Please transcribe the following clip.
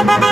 Ba-ba-ba!